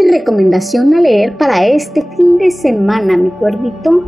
Mi recomendación a leer para este fin de semana, mi cuervito,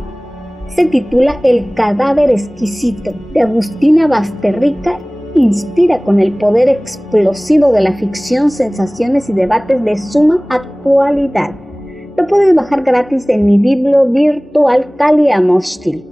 se titula El cadáver exquisito de Agustina Basterrica. Inspira con el poder explosivo de la ficción, sensaciones y debates de suma actualidad. Lo puedes bajar gratis en mi libro virtual Kalia Mostil.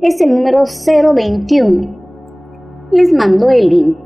Es el número 021. Les mando el link.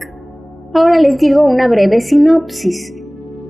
Ahora les digo una breve sinopsis.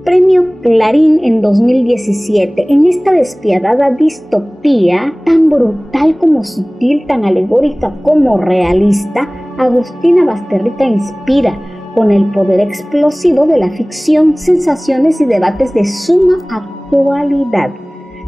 Premio Clarín en 2017. En esta despiadada distopía, tan brutal como sutil, tan alegórica como realista, Agustina Basterrica inspira con el poder explosivo de la ficción, sensaciones y debates de suma actualidad.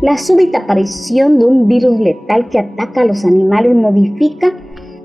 La súbita aparición de un virus letal que ataca a los animales modifica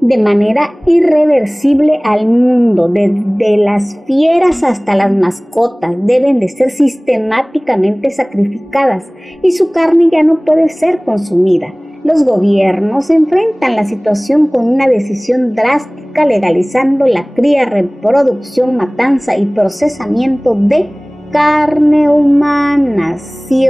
de manera irreversible al mundo, desde las fieras hasta las mascotas, deben de ser sistemáticamente sacrificadas y su carne ya no puede ser consumida. Los gobiernos enfrentan la situación con una decisión drástica legalizando la cría, reproducción, matanza y procesamiento de carne humana. Si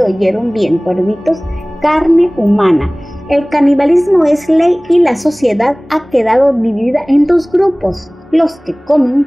oyeron bien, cuervitos, carne humana el canibalismo es ley y la sociedad ha quedado dividida en dos grupos, los que comen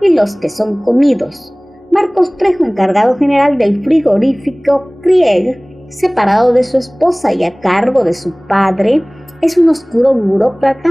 y los que son comidos. Marcos Trejo, encargado general del frigorífico Krieg, separado de su esposa y a cargo de su padre, es un oscuro burócrata.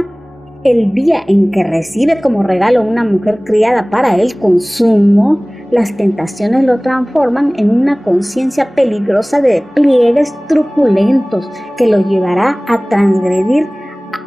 El día en que recibe como regalo una mujer criada para el consumo, las tentaciones lo transforman en una conciencia peligrosa de pliegues truculentos que lo llevará a transgredir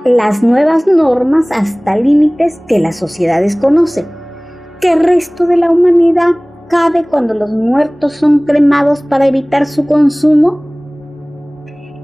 las nuevas normas hasta límites que la sociedad desconoce. ¿Qué resto de la humanidad cabe cuando los muertos son cremados para evitar su consumo?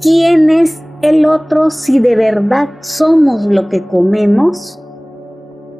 ¿Quién es el otro si de verdad somos lo que comemos?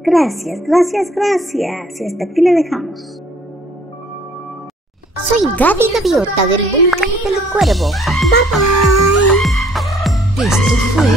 Gracias, gracias, gracias. Y hasta aquí le dejamos. Soy Gaby Gaviota del Bunker del Cuervo. Bye bye. Esto fue